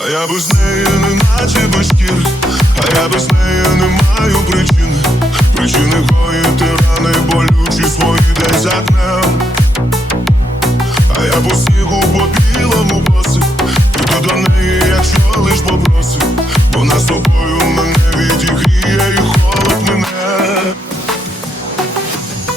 А я без неї не наче без а я без неї не маю причин. Причини гоїти рани, болючі свої десь за днем. А я по снігу по білому босик Піду до неї, якщо лиш попросив Вона собою мене відігріє і холод мене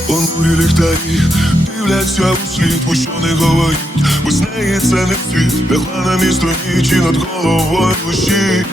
Понурі ліхтарі дивляться у слід, бо що не говорять Без неї це не світ, лягла на місто ніч і над головою лишить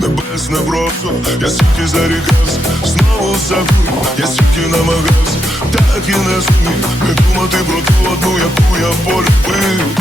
Небесне просто, я стільки зарікався, знову забув, я стільки намагався, так і не зумів не думати про ту одну, яку я полюбив.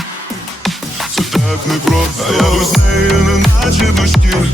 Це так непросто, а я без неї не наче шкір,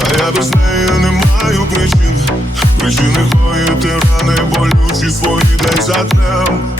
а я без неї не маю причин. Причини гоїти рани, болючі свої день за днем.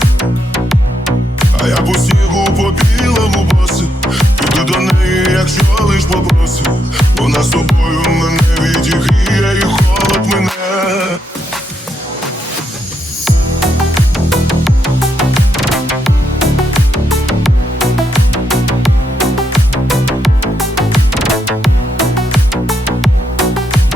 А я по снігу по білому босі Піду до неї, якщо лиш попросив Вона з собою мене відігріє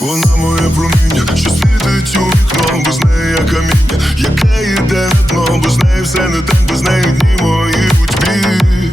Вона моє проміння, що світить у вікно Без неї я каміння, яке йде на дно Без неї все не так, без неї дні мої у тьмі.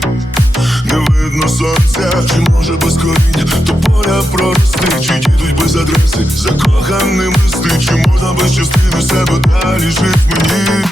Не видно сонця, чи може без коріння? То поля прорости, чи дідуть без адреси? Закоханим листи, чи можна без частини себе далі жить мені?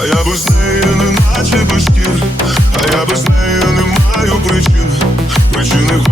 А я без неї не наче без шкір, а я без неї не маю причин. Причини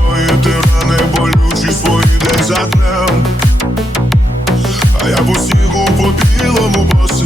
білому босі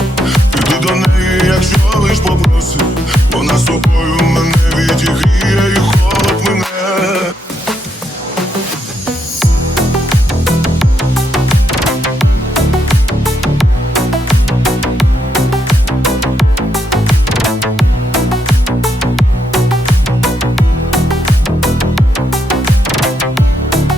Піду до неї, якщо лиш попросить.